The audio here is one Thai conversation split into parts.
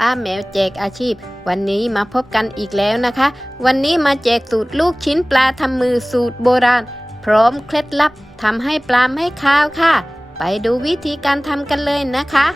ป้าแมวแจกอาชีพ วันนี้มาพบกันอีกแล้วนะคะ วันนี้มาแจกสูตรลูกชิ้นปลาทำมือสูตรโบราณ พร้อมเคล็ดลับทำให้ปลาไม่คาวค่ะ ไปดูวิธีการทำกันเลยนะคะ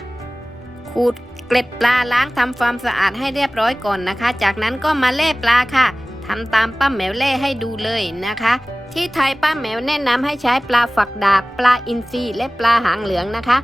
ขูดเกล็ดปลาล้างทำความสะอาดให้เรียบร้อยก่อนนะคะ จากนั้นก็มาเล่ปลาค่ะทำตามป้าแมวเล่ให้ดูเลยนะคะที่ไทยป้าแมวแนะนำให้ใช้ปลาฝักดาบปลาอินทรีและปลาหางเหลืองนะคะ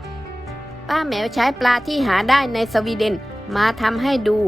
ป้าแมวใช้ปลาที่หาได้ในสวีเดน มาทำให้ดู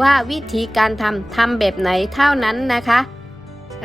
ว่าวิธีการทำทำแบบไหนเท่านั้นนะคะ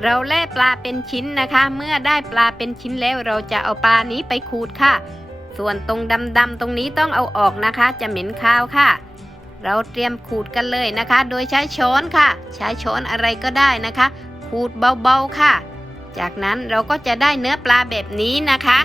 เราแล่ปลาเป็นชิ้นนะคะ เมื่อได้ปลาเป็นชิ้นแล้วเราจะเอาปลานี้ไปขูดค่ะ ส่วนตรงดำๆตรงนี้ต้องเอาออกนะคะ จะเหม็นคาวค่ะ เราเตรียมขูดกันเลยนะคะ โดยใช้ช้อนค่ะ ใช้ช้อนอะไรก็ได้นะคะ ขูดเบาๆค่ะจากนั้นเราก็จะได้เนื้อปลาแบบนี้นะคะ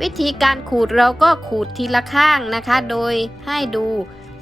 วิธีการขูดเราก็ขูดทีละข้างนะคะ โดยให้ดู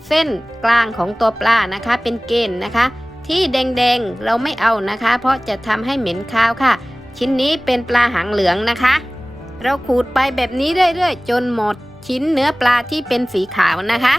เส้นกลางของตัวปลานะคะ เป็นเกณฑ์นะคะ ที่แดงๆเราไม่เอานะคะ เพราะจะทำให้เหม็นคาวค่ะ ชิ้นนี้เป็นปลาหางเหลืองนะคะ เราขูดไปแบบนี้เรื่อยๆ จนหมดชิ้นเนื้อปลาที่เป็นสีขาวนะคะ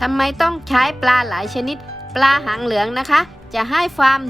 ทำไมต้องใช้ปลาหลายชนิด ปลาหางเหลืองนะคะ จะให้ความ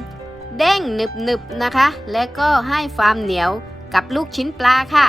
เด้งหนึบๆนะคะ และก็ให้ความเหนียวกับลูกชิ้นปลาค่ะ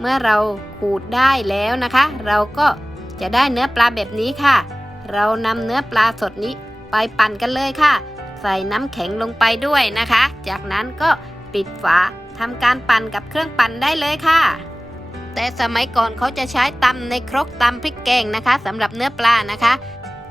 เมื่อเราขูดได้แล้วนะคะ เราก็จะได้เนื้อปลาแบบนี้ค่ะ เรานำเนื้อปลาสดนี้ไปปั่นกันเลยค่ะ ใส่น้ำแข็งลงไปด้วยนะคะ จากนั้นก็ปิดฝาทำการปั่นกับเครื่องปั่นได้เลยค่ะ แต่สมัยก่อนเขาจะใช้ตำในครกตำพริกแกงนะคะสำหรับเนื้อปลานะคะ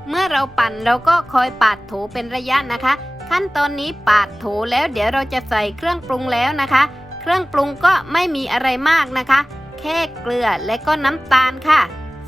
เมื่อเราปั่นเราก็คอยปาดโถเป็นระยะนะคะ ขั้นตอนนี้ปาดโถแล้วเดี๋ยวเราจะใส่เครื่องปรุงแล้วนะคะ เครื่องปรุงก็ไม่มีอะไรมากนะคะ ค่เกลือและก็น้ำตาลค่ะ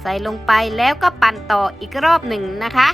ใส่ลงไปแล้วก็ปั่นต่ออีกรอบหนึ่งนะคะ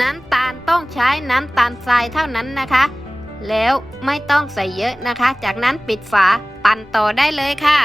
น้ำตาลต้องใช้น้ำตาลทรายเท่านั้นนะคะ แล้วไม่ต้องใส่เยอะนะคะ จากนั้นปิดฝาปั่นต่อได้เลยค่ะ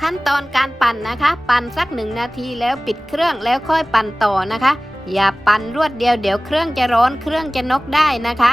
ขั้นตอนการปั่นนะคะ ปั่นสักหนึ่งนาทีแล้วปิดเครื่องแล้วค่อยปั่นต่อนะคะ อย่าปั่นรวดเดียวเดี๋ยวเครื่องจะร้อนเครื่องจะนกได้นะคะ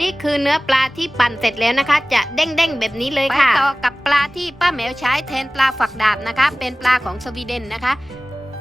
นี่คือเนื้อปลาที่ปั่นเสร็จแล้วนะคะ จะเด้งๆแบบนี้เลยค่ะไปต่อกับปลาที่ป้าแมวใช้แทนปลาฝักดาบนะคะ เป็นปลาของสวีเดนนะคะ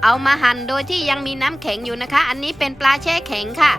เอามาหั่นโดยที่ยังมีน้ำแข็งอยู่นะคะ อันนี้เป็นปลาแช่แข็งค่ะ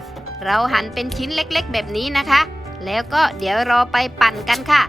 เราหั่นเป็นชิ้นเล็กๆ แบบนี้นะคะ แล้วก็เดี๋ยวรอไปปั่นกันค่ะ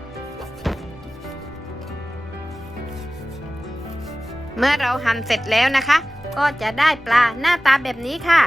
เมื่อเราหั่นเสร็จแล้วนะคะ ก็จะได้ปลาหน้าตาแบบนี้ค่ะ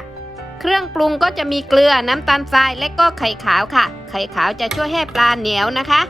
เครื่องปรุงก็จะมีเกลือน้ำตาลทรายและก็ไข่ขาวค่ะ ไข่ขาวจะช่วยให้ปลาเหนียวนะคะ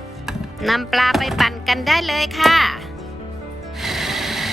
นำปลาไปปั่นกันได้เลยค่ะ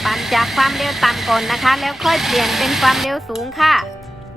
ปั่นจากความเร็วต่ำก่อนนะคะ แล้วค่อยเปลี่ยนเป็นความเร็วสูงค่ะ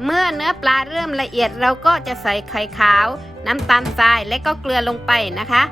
เมื่อเนื้อปลาเริ่มละเอียดเราก็จะใส่ไข่ขาว น้ำตาลทรายและก็เกลือลงไปนะคะ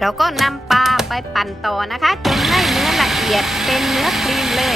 เราก็นำปลาไปปั่นต่อนะคะจนให้เนื้อละเอียดเป็นเนื้อครีมเลย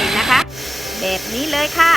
แบบนี้เลยค่ะ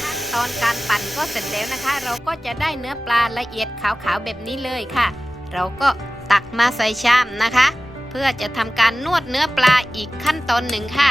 ขั้นตอนการปั่นก็เสร็จแล้วนะคะ เราก็จะได้เนื้อปลาละเอียดขาวๆแบบนี้เลยค่ะ เราก็ตักมาใส่ชามนะคะ เพื่อจะทำการนวดเนื้อปลาอีกขั้นตอนหนึ่งค่ะ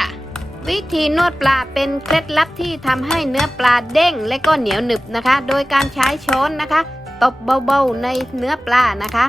วิธีนวดปลาเป็นเคล็ดลับที่ทำให้เนื้อปลาเด้งและก็เหนียวหนึบนะคะ โดยการใช้ช้อนนะคะ ตบเบาๆในเนื้อปลานะคะ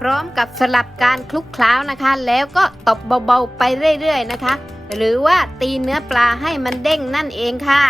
พร้อมกับสลับการคลุกเคล้านะคะ แล้วก็ตบเบาๆไปเรื่อยๆนะคะ หรือว่าตีเนื้อปลาให้มันเด้งนั่นเองค่ะ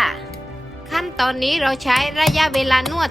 ขั้นตอนนี้เราใช้ระยะเวลานวด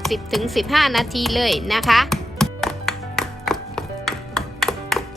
10-15 นาทีเลยนะคะ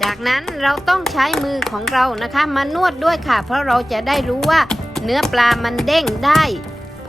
จากนั้นเราต้องใช้มือของเรานะคะ มานวดด้วยค่ะ เพราะเราจะได้รู้ว่าเนื้อปลามันเด้งได้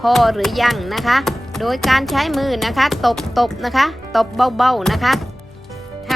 พอหรือยังนะคะ โดยการใช้มือนะคะ ตบตบๆนะคะ ตบเบาๆนะคะ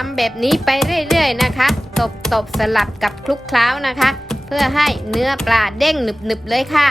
ทำแบบนี้ไปเรื่อยๆนะคะ ตบตบสลับกับคลุกเคล้านะคะ เพื่อให้เนื้อปลาเด้งหนึบๆเลยค่ะ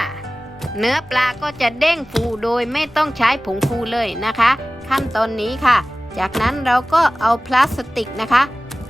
เนื้อปลาก็จะเด้งฟูโดยไม่ต้องใช้ผงฟูเลยนะคะ ขั้นตอนนี้ค่ะ จากนั้นเราก็เอาพลาสติกนะคะ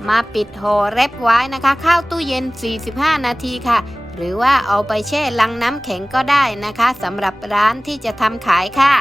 มาปิดห่อแรปไว้นะคะเข้าตู้เย็น 45 นาทีค่ะ หรือว่าเอาไปแช่ลังน้ำแข็งก็ได้นะคะสำหรับร้านที่จะทำขายค่ะ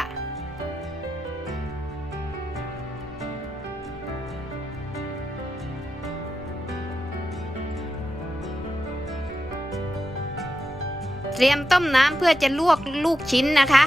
เตรียมต้มน้ำเพื่อจะลวกลูกชิ้นนะคะ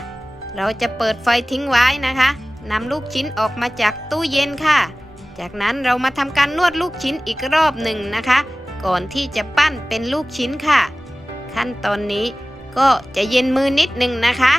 เราจะเปิดไฟทิ้งไว้นะคะนำลูกชิ้นออกมาจากตู้เย็นค่ะ จากนั้นเรามาทำการนวดลูกชิ้นอีกรอบหนึ่งนะคะ ก่อนที่จะปั้นเป็นลูกชิ้นค่ะ ขั้นตอนนี้ก็จะเย็นมือนิดหนึ่งนะคะ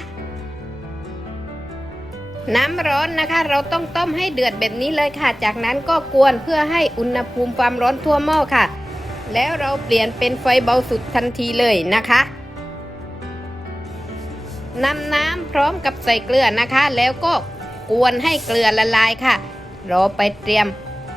น้ำร้อนนะคะ เราต้องต้มให้เดือดแบบนี้เลยค่ะ จากนั้นก็กวนเพื่อให้อุณหภูมิความร้อนทั่วหม้อค่ะ แล้วเราเปลี่ยนเป็นไฟเบาสุดทันทีเลยนะคะ นำน้ำพร้อมกับใส่เกลือนะคะ แล้วก็กวนให้เกลือละลายค่ะเราไปเตรียม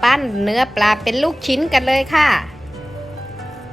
ปั้นเนื้อปลาเป็นลูกชิ้นกันเลยค่ะ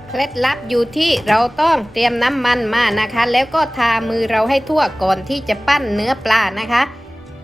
เคล็ดลับอยู่ที่เราต้องเตรียมน้ำมันมานะคะ แล้วก็ทามือเราให้ทั่วก่อนที่จะปั้นเนื้อปลานะคะ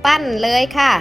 ปั้นเลยค่ะ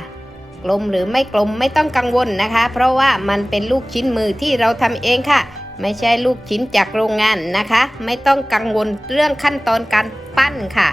กลมหรือไม่กลมไม่ต้องกังวลนะคะ เพราะว่ามันเป็นลูกชิ้นมือที่เราทำเองค่ะ ไม่ใช่ลูกชิ้นจากโรงงานนะคะ ไม่ต้องกังวลเรื่องขั้นตอนการปั้นค่ะ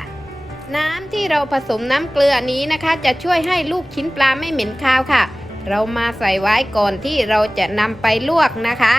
น้ำที่เราผสมน้ำเกลือนี้นะคะ จะช่วยให้ลูกชิ้นปลาไม่เหม็นคาวค่ะ เรามาใส่ไว้ก่อนที่เราจะนำไปลวกนะคะ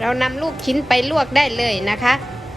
เรานำลูกชิ้นไปลวกได้เลยนะคะ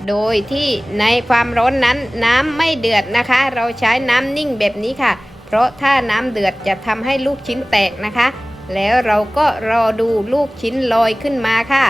โดยที่ในความร้อนนั้นน้ำไม่เดือดนะคะ เราใช้น้ำนิ่งแบบนี้ค่ะ เพราะถ้าน้ำเดือดจะทำให้ลูกชิ้นแตกนะคะ แล้วเราก็รอดูลูกชิ้นลอยขึ้นมาค่ะ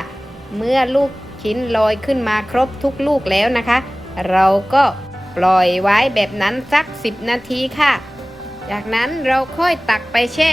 เมื่อลูกชิ้นลอยขึ้นมาครบทุกลูกแล้วนะคะ เราก็ ปล่อยไว้แบบนั้นสัก 10 นาทีค่ะ จากนั้นเราค่อยตักไปแช่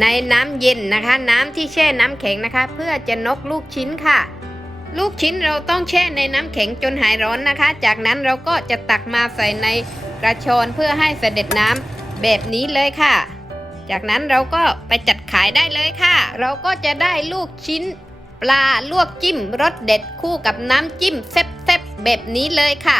ในน้ำเย็นนะคะ น้ำที่แช่น้ำแข็งนะคะ เพื่อจะนกลูกชิ้นค่ะ ลูกชิ้นเราต้องแช่ในน้ำแข็งจนหายร้อนนะคะ จากนั้นเราก็จะตักมาใส่ในกระชอนเพื่อให้เสด็จน้ำแบบนี้เลยค่ะ จากนั้นเราก็ไปจัดขายได้เลยค่ะ เราก็จะได้ลูกชิ้น ปลาลวกจิ้มรสเด็ดคู่กับน้ำจิ้มแซ่บๆแบบนี้เลยค่ะ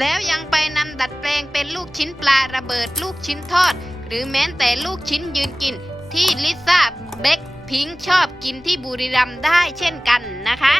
แล้วยังไปนำดัดแปลงเป็นลูกชิ้นปลาระเบิดลูกชิ้นทอด หรือแม้แต่ลูกชิ้นยืนกิน ที่ลิซ่าเบ็คพิงค์ชอบกินที่บุรีรัมย์ได้เช่นกันนะคะ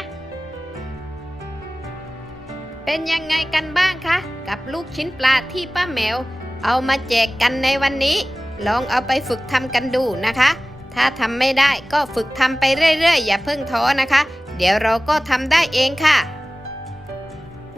เป็นยังไงกันบ้างคะ กับลูกชิ้นปลาที่ป้าแมว เอามาแจกกันในวันนี้ ลองเอาไปฝึกทำกันดูนะคะ ถ้าทำไม่ได้ก็ฝึกทำไปเรื่อยๆ อย่าเพิ่งท้อนะคะ เดี๋ยวเราก็ทำได้เองค่ะ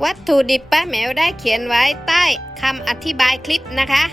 วัตถุดิบป้าแมวได้เขียนไว้ใต้คำอธิบายคลิปนะคะ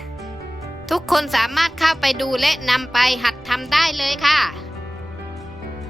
ทุกคนสามารถเข้าไปดูและนำไปหัดทำได้เลยค่ะ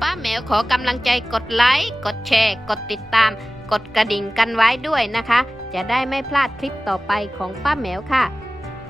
ป้าแมวขอกำลังใจกดไลค์ กดแชร์ กดติดตาม กดกระดิ่งกันไว้ด้วยนะคะ จะได้ไม่พลาดคลิปต่อไปของป้าแมวค่ะ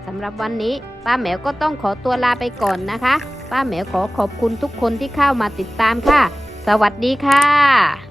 สำหรับวันนี้ป้าแมวก็ต้องขอตัวลาไปก่อนนะคะ ป้าแมวขอขอบคุณทุกคนที่เข้ามาติดตามค่ะ สวัสดีค่ะ